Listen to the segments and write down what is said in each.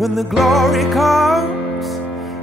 When the glory comes,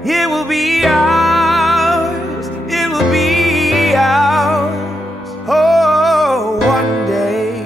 it will be ours. It will be ours. Oh, one day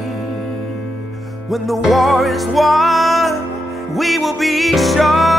when the war is won, we will be sure.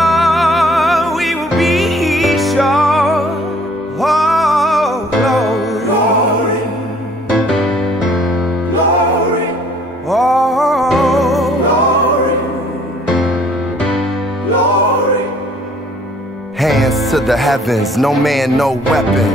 Heavens, no man, no weapon.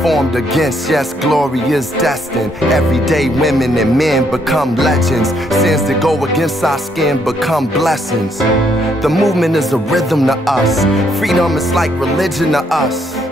Formed against, yes, glory is destined. Everyday women and men become legends. Sins that go against our skin become blessings. The movement is a rhythm to us. Freedom is like religion to us.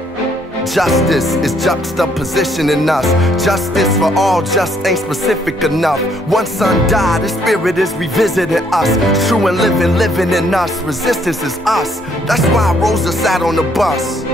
Justice is juxtapositioning us. Justice for all just ain't specific enough. One son died, the spirit is revisiting us. True and living, living in us. Resistance is us. That's why Rosa sat on the bus.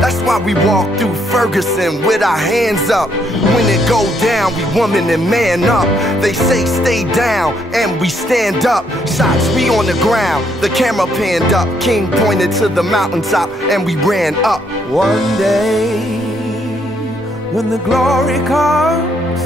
That's why we walk through Ferguson with our hands up. When it go down, we woman and man up. They say stay down, and we stand up. Shots we on the ground, the camera panned up. King pointed to the mountaintop, and we ran up. One day, when the glory comes,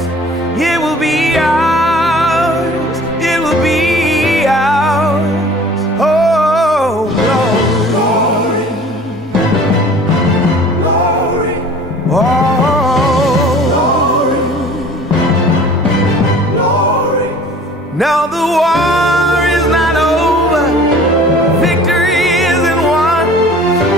it will be ours. It will be ours.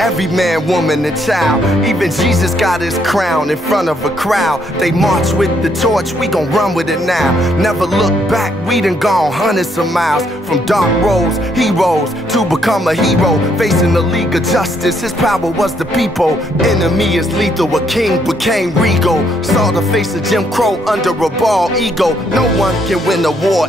Every man, woman, and child. Even Jesus got his crown in front of a crowd. They march with the torch, we gon' run with it now. Never look back, we done gone hundreds of miles. From dark roads, heroes, to become a hero. Facing the League of Justice, his power was the people. Enemy is lethal, a king became regal. Saw the face of Jim Crow under a ball ego. No one can win a war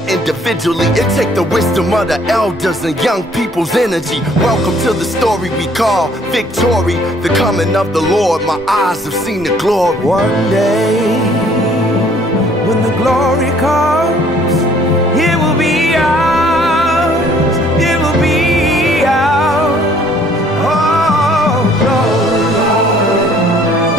individually. It take the wisdom of the elders and young people's energy. Welcome to the story we call victory. The coming of the Lord, my eyes have seen the glory. One day, when the glory comes,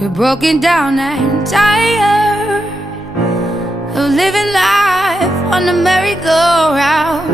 You're broken down and tired of living life on the merry-go-round,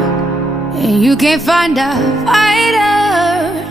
and you can't find a fighter.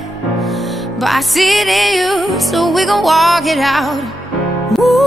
But I see it in you, so we gon' walk it out. Move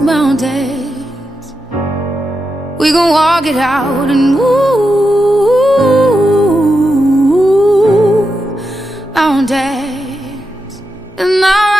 mountains. We gon' walk it out and move mountains. And I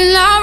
And I'll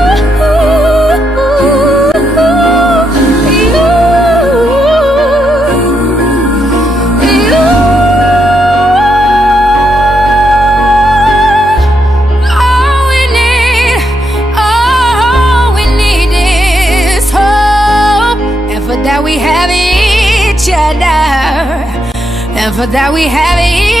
for that we have each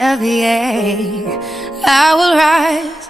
of the ache, I will rise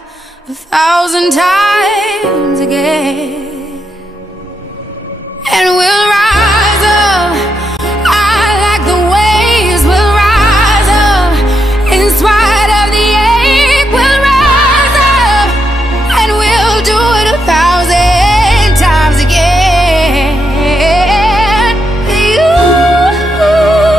a thousand times again. And we'll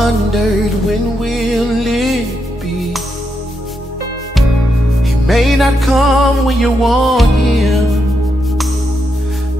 wondered when will it be. He may not come when you want him,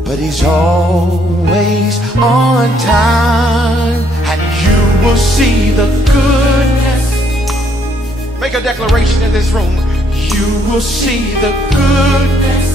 but he's always on time, and you will see the goodness. Make a declaration in this room. You will see the goodness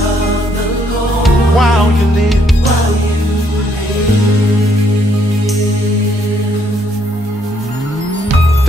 of the Lord while you live.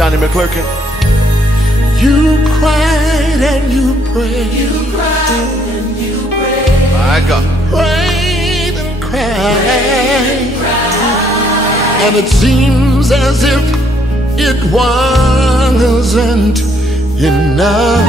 Donnie McClurkin. You cried and you prayed. You cried and you prayed. My God. Prayed and cried. And it seems as if it wasn't enough.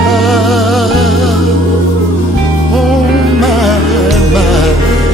Oh my, my.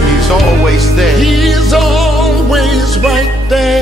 He's always there. He's always right there.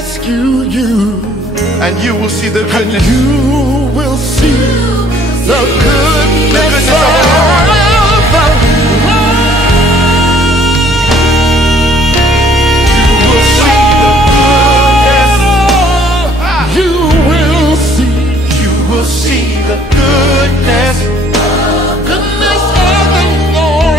Rescue you. And you will see the goodness. And you will see the goodness,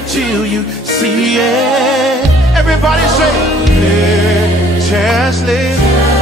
until you see it. Everybody say, yeah, just live. Live.